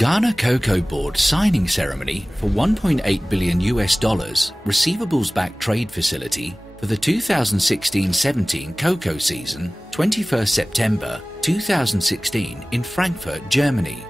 Ghana Cocoa Board signing ceremony for 1.8 billion US dollars receivables backed trade facility for the 2016-17 cocoa season 21st September 2016 in Frankfurt, Germany.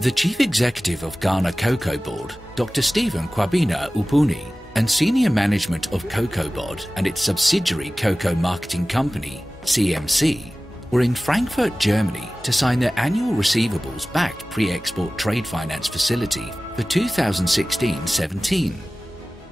The Chief Executive of Ghana Cocoa Board, Dr. Stephen Kwabena Opuni, and senior management of COCOBOD and its subsidiary Cocoa Marketing Company, CMC, were in Frankfurt, Germany to sign their annual receivables backed pre export trade finance facility for 2016 17.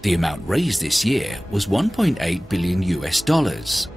The amount raised this year was 1.8 billion US dollars.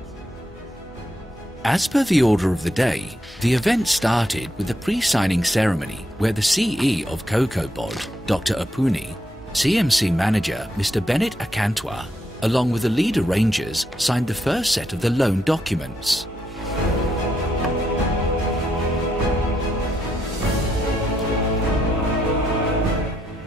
As per the order of the day, the event started with a pre signing ceremony where the CE of COCOBOD, Dr. Opuni, CMC manager Mr. Bennett Akantwa, along with the lead arrangers, signed the first set of the loan documents.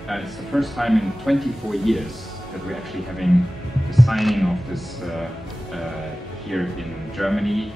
It's the first time in 24 years that we're actually having the signing of this uh, uh, here in Germany.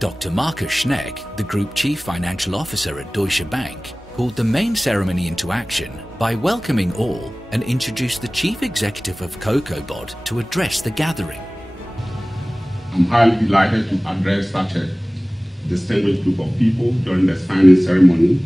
Dr. Markus Schenck, the Group Chief Financial Officer at Deutsche Bank, called the main ceremony into action by welcoming all and introduced the Chief Executive of COCOBOD to address the gathering. I'm highly delighted to address such a distinguished group of people during the signing ceremony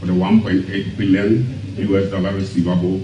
for the 1.8 billion US dollar receivable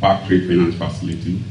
trade finance facility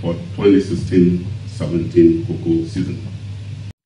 for 2016-17 cocoa season.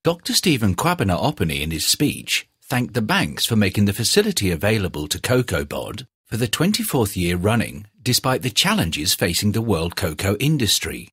Dr. Stephen Kwabena Opuni in his speech thanked the banks for making the facility available to COCOBOD for the 24th year running despite the challenges facing the world cocoa industry.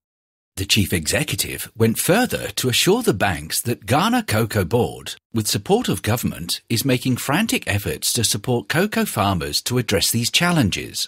The chief executive went further to assure the banks that Ghana Cocoa Board, with support of government, is making frantic efforts to support cocoa farmers to address these challenges.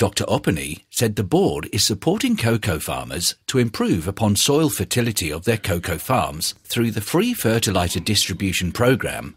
Dr. Opuni said the board is supporting cocoa farmers to improve upon soil fertility of their cocoa farms through the free fertilizer distribution program.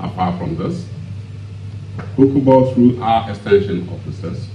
Apart from this, Cocoa Board through our extension officers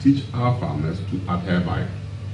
teach our farmers to adhere by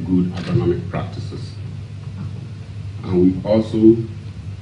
good agronomic practices. And we also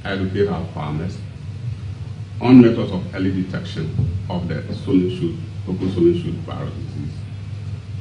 educate our farmers on methods of early detection of the shoot, cocoa shoot virus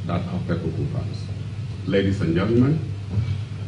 that affect cocoa farmers. Ladies and gentlemen,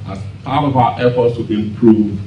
as part of our efforts to improve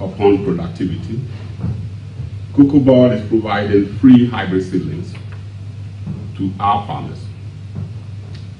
upon productivity, Cocoa Board is providing free hybrid seedlings to our farmers.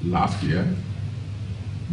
Last year,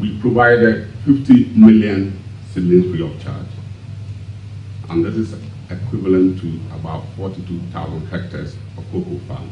we provided 50 million seedlings free of charge. And this is equivalent to about 42,000 hectares of cocoa farm.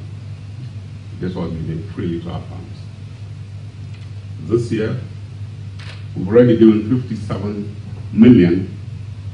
This was given freely to our farmers. This year, we've already given 57 million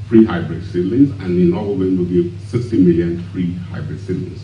free hybrid seedlings, and in all, we're going to give 60 million free hybrid seedlings.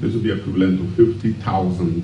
This will be equivalent to 50,000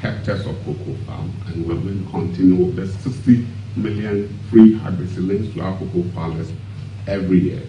hectares of cocoa farm, and we're going to continue with the 60 million free hybrid seedlings to our cocoa farmers every year.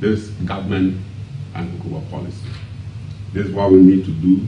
This government and cocoa policy. This is what we need to do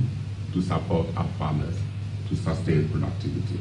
to support our farmers to sustain productivity.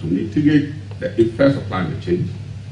To mitigate the effects of climate change,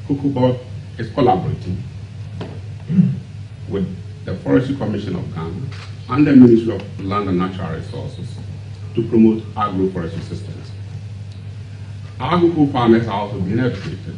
Board is collaborating with the Forestry Commission of Ghana and the Ministry of Land and Natural Resources to promote agroforestry systems. Agricultural farmers are also being educated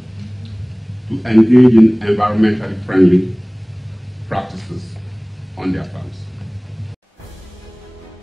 to engage in environmentally friendly practices on their farms.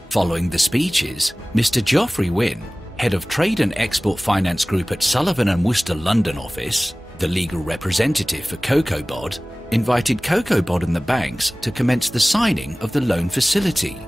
Following the speeches, Mr. Geoffrey Wynne, head of Trade and Export Finance Group at Sullivan and Worcester London office, the legal representative for COCOBOD, invited COCOBOD and the banks to commence the signing of the loan facility.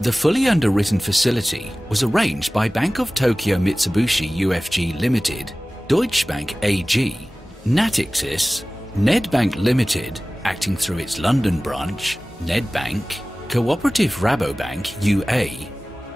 The fully underwritten facility was arranged by Bank of Tokyo Mitsubishi UFG Limited, Deutsche Bank AG, Natixis, Nedbank Limited, acting through its London branch, Nedbank, Cooperative Rabobank UA,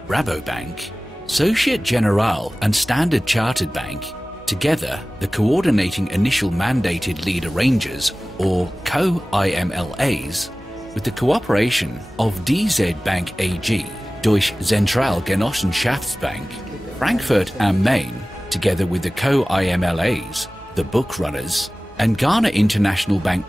Rabobank, Societe Generale and Standard Chartered Bank, Together, the coordinating initial mandated lead arrangers, or co-IMLAs, with the cooperation of DZ Bank AG, Deutsche Zentralgenossenschaftsbank, Frankfurt am Main, together with the co-IMLAs, the book runners, and Ghana International Bank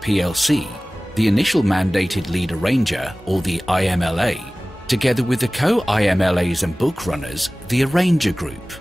PLC, the initial mandated lead arranger, or the IMLA, together with the co-IMLAs and book runners, the Arranger Group.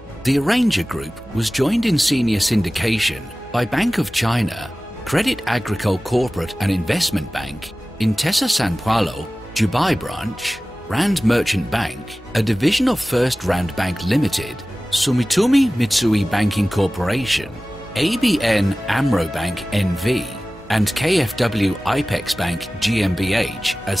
The Arranger Group was joined in senior syndication by Bank of China, Credit Agricole Corporate and Investment Bank, Intesa San Paolo, Dubai branch, Rand Merchant Bank, a division of First Rand Bank Limited, Sumitomo Mitsui Banking Corporation, ABN AMRO Bank NV, and KfW IPEX Bank GmbH as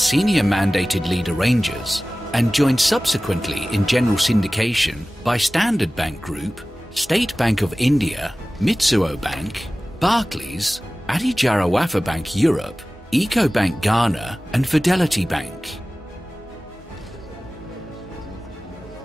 senior mandated lead arrangers, and joined subsequently in general syndication by Standard Bank Group, State Bank of India, Mizuho Bank, Barclays, Attijariwafa Bank Europe, EcoBank Ghana, and Fidelity Bank.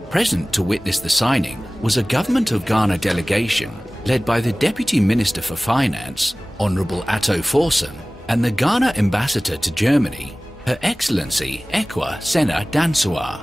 Present to witness the signing was a Government of Ghana delegation led by the Deputy Minister for Finance, Honourable Ato Forson, and the Ghana Ambassador to Germany, Her Excellency Akua Sena Dansua.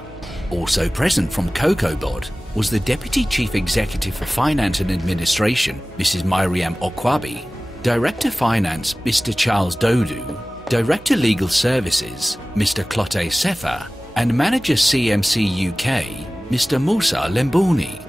Also present from COCOBOD was the Deputy Chief Executive for Finance and Administration, Mrs. Myriam Okwabi, Director Finance, Mr. Charles Dodu, Director Legal Services, Mr. Clote Sefa, and Manager CMC UK, Mr. Musa Lembuni.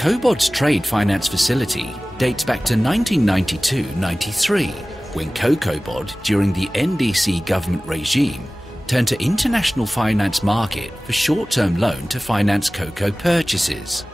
COBOD's trade finance facility dates back to 1992-93, when COCOBOD, during the NDC government regime, turned to international finance market for short-term loan to finance cocoa purchases.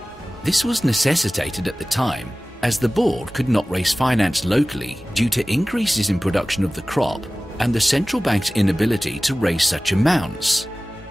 This was necessitated at the time as the board could not raise finance locally due to increases in production of the crop and the central bank's inability to raise such amounts.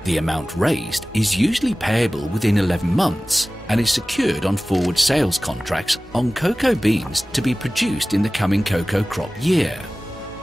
The amount raised is usually payable within 11 months and is secured on forward sales contracts on cocoa beans to be produced in the coming cocoa crop year.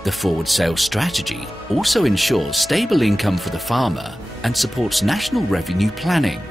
The forward sales strategy also ensures stable income for the farmer and supports national revenue planning.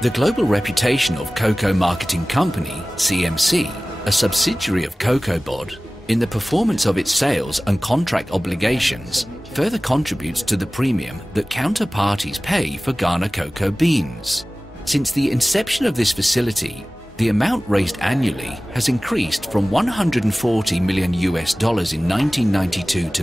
The global reputation of Cocoa Marketing Company, CMC, a subsidiary of COCOBOD, in the performance of its sales and contract obligations further contributes to the premium that counterparties pay for Ghana cocoa beans. Since the inception of this facility, the amount raised annually has increased from 140 million US dollars in 1992 to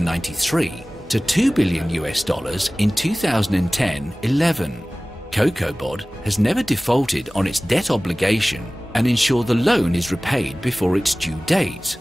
93 to 2 billion US dollars in 2010-11. COCOBOD has never defaulted on its debt obligation and ensure the loan is repaid before its due date.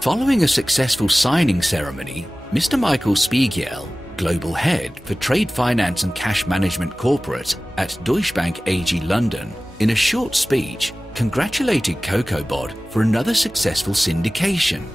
Following a successful signing ceremony, Mr. Michael Spiegel, Global Head for Trade Finance and Cash Management Corporate at Deutsche Bank AG London, in a short speech, congratulated COCOBOD for another successful syndication.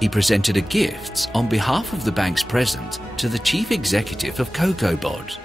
He presented a gift on behalf of the banks present to the Chief Executive of COCOBOD.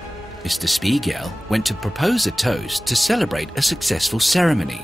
Mr. Spiegel went to propose a toast to celebrate a successful ceremony.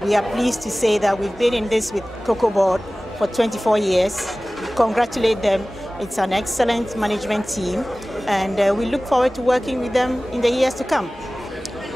We are pleased to say that we've been in this with COCOBOD for 24 years. Congratulate them. It's an excellent management team, and uh, we look forward to working with them in the years to come.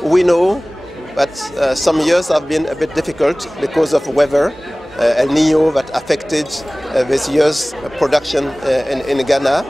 We know that uh, some years have been a bit difficult because of weather, uh, El Nino that affected uh, this year's production uh, in, in Ghana.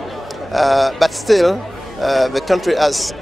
Uh, but still, the country has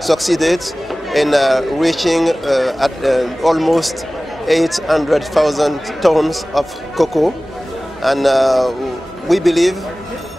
succeeded in reaching at almost 800,000 tons of cocoa. And we believe,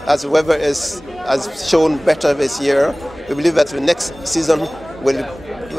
as the weather is, has shown better this year, we believe that the next season will,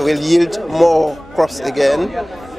will yield more crops again.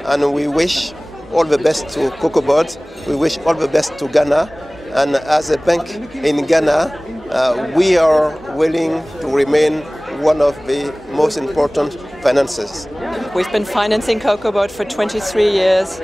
And we wish all the best to COCOBOD. We wish all the best to Ghana. And as a bank in Ghana, uh, we are willing to remain one of the most important finances. We've been financing COCOBOD for 23 years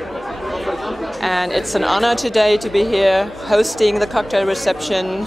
and it's an honor today to be here hosting the cocktail reception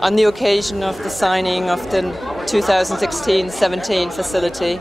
on the occasion of the signing of the 2016-17 facility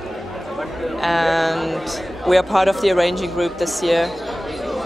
and we are part of the arranging group this year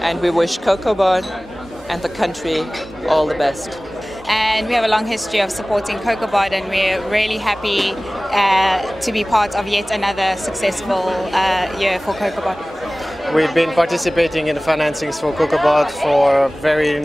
and we wish COCOBOD and the country all the best. and we have a long history of supporting COCOBOD and we're really happy uh, to be part of yet another successful uh, year for COCOBOD. We've been participating in the financings for COCOBOD for a very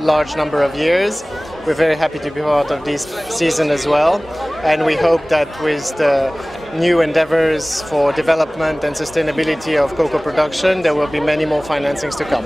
large number of years. We're very happy to be part of this season as well and we hope that with the new endeavors for development and sustainability of cocoa production, there will be many more financings to come.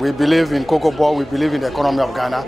We believe in cocoa we believe in the economy of Ghana.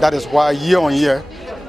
That is why year on year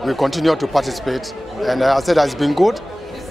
we continue to participate. And uh, I said it's been good.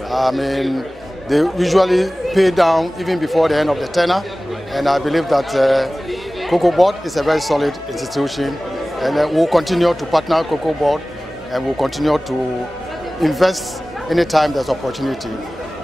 I mean, they usually pay down even before the end of the tenor. And I believe that uh, Cocoa Board is a very solid institution. And uh, we'll continue to partner Cocoa Board and we'll continue to invest anytime there's opportunity.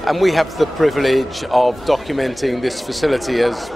And we have the privilege of documenting this facility as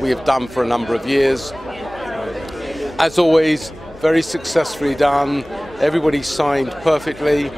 we have done for a number of years. As always, very successfully done. Everybody signed perfectly.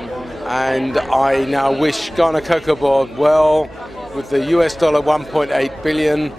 And I now wish Ghana Cocoa Board well with the US dollar 1.8 billion,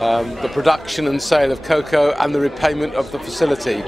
um, the production and sale of cocoa, and the repayment of the facility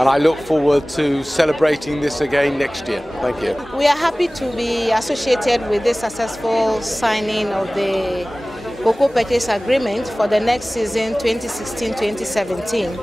and I look forward to celebrating this again next year. Thank you. We are happy to be associated with the successful signing of the cocoa purchase agreement for the next season 2016-2017.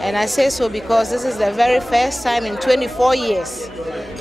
And I say so because this is the very first time in 24 years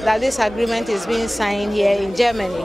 that this agreement is being signed here in Germany.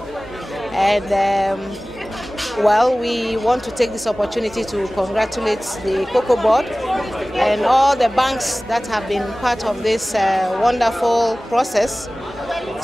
And um, well, we want to take this opportunity to congratulate the Cocoa Board and all the banks that have been part of this uh, wonderful process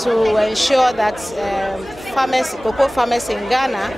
to ensure that um, farmers, cocoa farmers in Ghana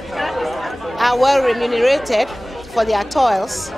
are well remunerated for their toils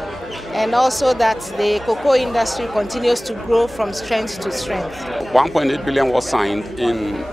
and also that the cocoa industry continues to grow from strength to strength. 1.8 billion was signed in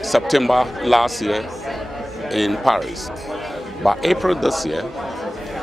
September last year in Paris. By April this year,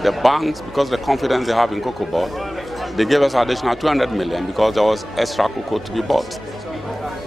the banks, because of the confidence they have in Cocoa Board, they gave us additional 200 million because there was extra cocoa to be bought,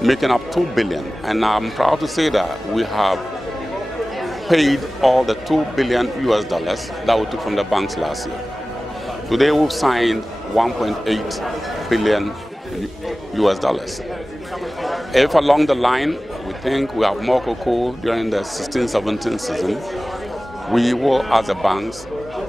making up 2 billion. And I'm proud to say that we have paid all the 2 billion US dollars that we took from the banks last year. Today we've signed 1.8 billion US dollars. If along the line we think we have more cocoa during the 16-17 season, we will ask the banks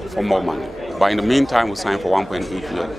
for more money. But in the meantime, we signed for 1.8 billion,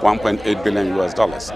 1.8 billion US dollars.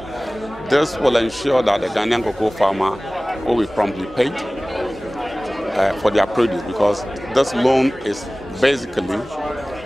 This will ensure that the Ghanaian cocoa farmer will be promptly paid uh, for their produce because this loan is basically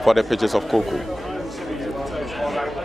for the purchase of cocoa.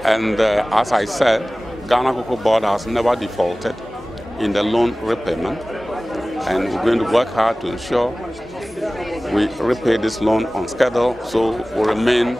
And uh, as I said, Ghana Cocoa Board has never defaulted in the loan repayment and we're going to work hard to ensure we repay this loan on schedule, so we remain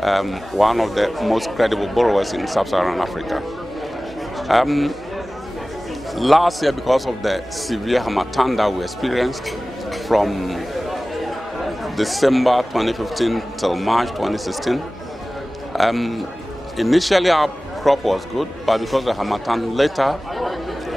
um, one of the most credible borrowers in sub-Saharan Africa. Um, last year, because of the severe harmattan that we experienced from December 2015 till March 2016, um, initially our crop was good, but because of the harmattan later,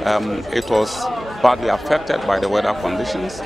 um, it was badly affected by the weather conditions.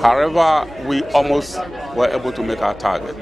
However, we almost were able to make our target.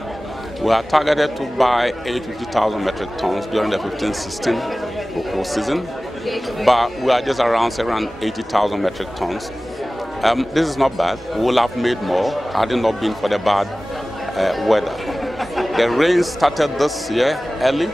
We are targeted to buy 850,000 metric tons during the 15-16 cocoa season, but we are just around around 80,000 metric tons. Um, this is not bad. We will have made more had it not been for the bad uh, weather. The rain started this year early.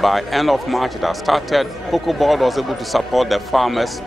By end of March, it has started. Cocoa Board was able to support the farmers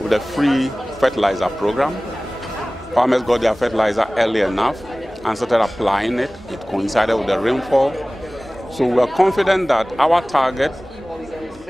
with a free fertilizer program farmers got their fertilizer early enough and started applying it. It coincided with the rainfall. So we're confident that our target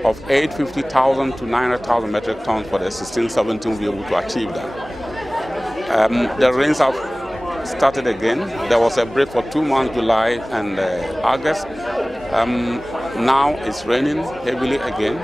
of 850,000 to 900,000 metric tons for the 16-17 will be able to achieve that. Um, the rains have started again. There was a break for two months, July and uh, August. Um, now it's raining heavily again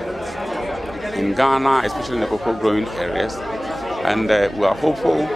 in Ghana, especially in the cocoa growing areas. And uh, we are hopeful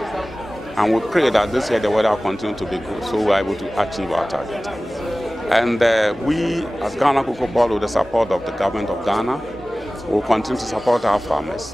and we pray that this year the weather will continue to be good so we're able to achieve our target. And uh, we, as Ghana Cocoa Board, with the support of the government of Ghana, will continue to support our farmers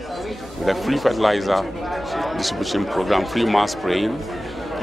with a free fertilizer distribution program, free mass spraying.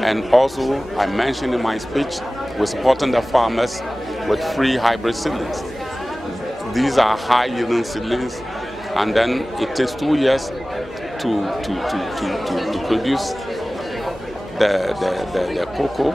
And also, I mentioned in my speech, we're supporting the farmers with free hybrid seedlings. These are high yielding seedlings, and then it takes two years to, to, to, to, to, to produce the, the, the, the cocoa.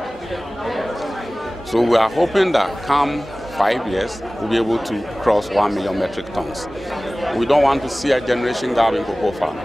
So we are hoping that come five years, we'll be able to cross 1 million metric tons. We don't want to see a generation gap in cocoa farming.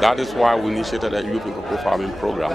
That is why we initiated a youth in cocoa farming program,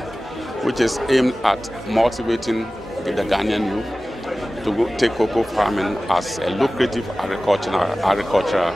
which is aimed at motivating the Ghanaian youth to go, take cocoa farming as a lucrative agricultural, agricultural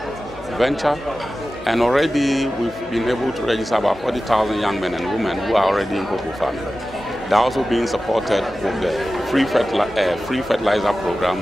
venture. And already we've been able to register about 40,000 young men and women who are already in cocoa farming. They're also being supported with the free, fertili uh, free fertilizer program,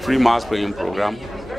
free mass spraying program,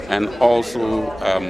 and also um,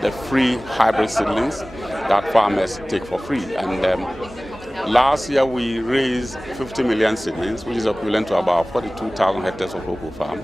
the free hybrid seedlings that farmers take for free. And um, last year we raised 50 million seedlings, which is equivalent to about 42,000 hectares of cocoa farm.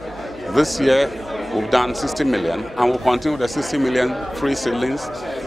This year we've done 60 million, and we'll continue the 60 million free seedlings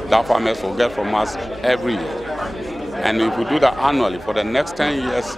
that farmers will get from us every year. And if we do that annually for the next 10 years,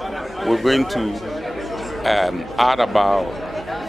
we're going to um, add about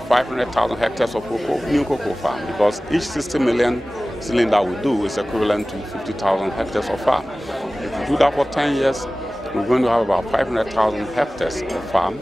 500,000 hectares of cocoa, new cocoa farm because each 60 million cylinder we do is equivalent to 50,000 hectares of farm. If we do that for 10 years, we're going to have about 500,000 hectares of farm,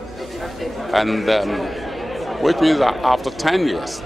and um, which means that after 10 years,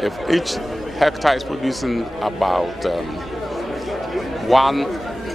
if each hectare is producing about um, one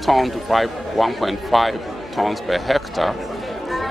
ton to 1.5 tons per hectare,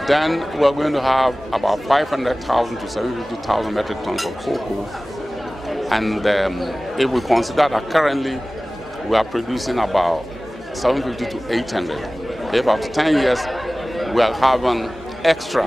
then we're going to have about 500,000 to 750,000 metric tons of cocoa. And um, if we consider that currently we are producing about 750 to 800, if after 10 years we are having extra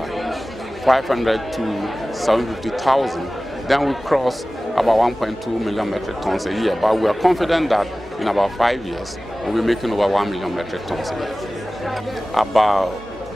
500 to 750,000, then we cross about 1.2 million metric tons a year. But we are confident that in about five years we'll be making over 1 million metric tons a year. About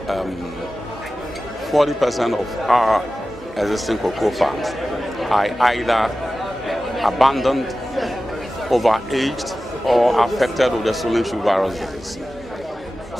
um, 40% of our existing cocoa farms are either abandoned, overaged, or affected with the stolen virus disease.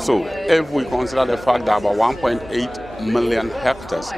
So if we consider the fact that about 1.8 million hectares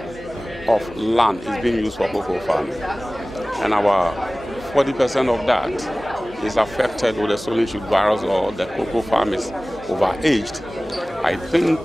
of land is being used for cocoa farming, and about 40% of that is affected with the swollen shoot virus or the cocoa farm is overaged, I think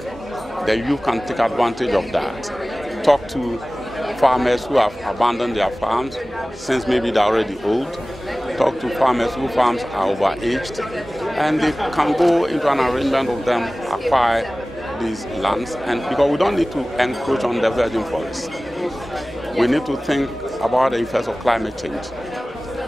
the youth can take advantage of that. Talk to farmers who have abandoned their farms since maybe they're already old. Talk to farmers who farms are overaged, and they can go into an arrangement of them acquire these lands. And because we don't need to encroach on the virgin forest, we need to think about the effects of climate change.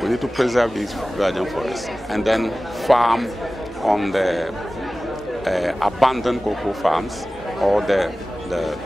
We need to preserve these virgin forests and then farm on the uh, abandoned cocoa farms or the, the,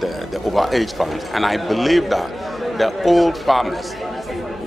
the, the overage farms. And I believe that the old farmers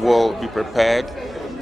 will be prepared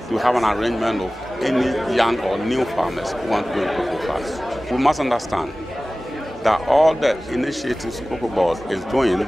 to have an arrangement of any young or new farmers who want to go in cocoa farms. We must understand that all the initiatives Cocoa Board is doing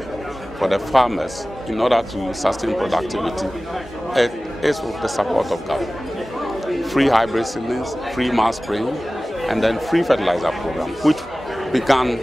for the farmers in order to sustain productivity it is with the support of government. Free hybrid seedlings, free mass spraying, and then free fertilizer program, which began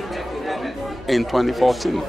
in 2014.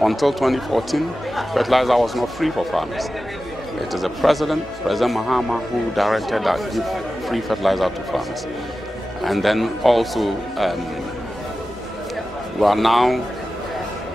Until 2014, fertilizer was not free for farmers. It is the president, President Mahama, who directed that give free fertilizer to farmers. And then also, um, we are now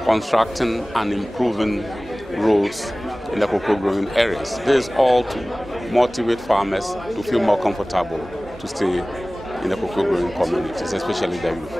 constructing and improving roads in the cocoa growing areas. This is all to motivate farmers to feel more comfortable to stay in the cocoa growing communities, especially the youth.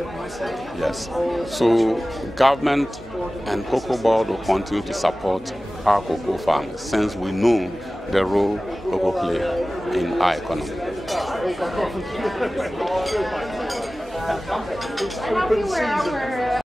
Yes. So government and cocoa board will continue to support our cocoa farmers since we know the role cocoa play in our economy.